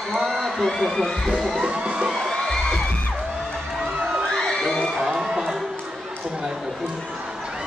ตัวตัวตัวตัวเดี๋ยวขอฟังตรงอะไรเกิดขึ้น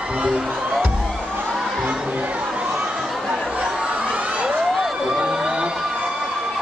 ดูดูดูผมว่านะครับ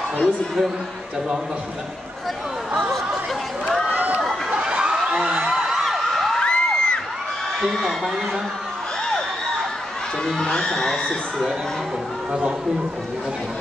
ผมรู้สึกเริ่มจะร้องต่อแล้วอ่าเพลงต่อไปนะครับ จะมีน้าสาวสุดสวยนะครับผมมาร้องคู่กับผมนะครับผมถ้าใคร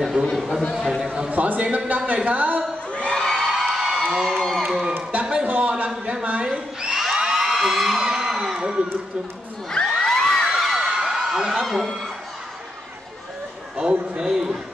อยากรู้ว่าเป็นใครนะครับขอเสียงดังๆหน่อยครับโอเคดังไม่พอดังอีกได้ไหมอืมแล้วหยุดจุ๊บๆเอาละครับผมโอเคใค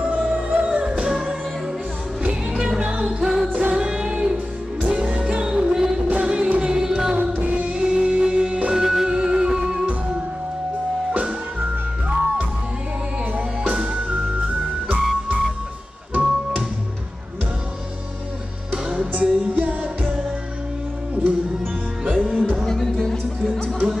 ไม่นอนกันทุกคืนทุกวัน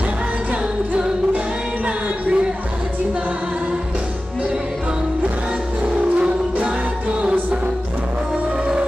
อาจหาคำคำไหนมาเพื่ออธิบายไม่ต้องรักต้องคงรักก็สุดหั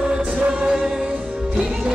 วใจเพียงแค่เราเ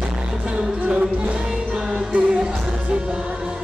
ไม่ต้องหา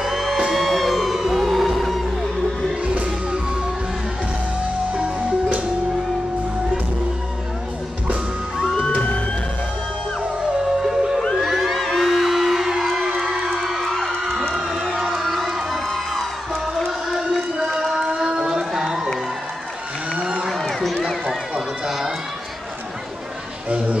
เออ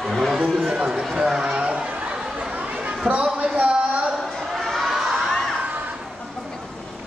เดี๋ยวเราพูดกันก่อนนะครับพร้อมไหมครับ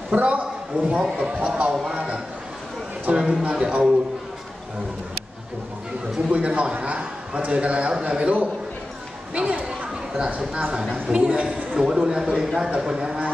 เพราะโอ้เพราะกับเพราะเบามากอะเชิญขึ้นมาเดี๋ยวเอาเออเดี๋ยวพูดคุยกันหน่อยนะมาเจอกันแล้วเหนื่อยไหมลูกไม่เหนื่อยเลยค่ะกระดาษเช็ดหน้าหน่อยนะหนูดูแลหนูว่าดูแลตัวเองได้แต่คนนี้ไม่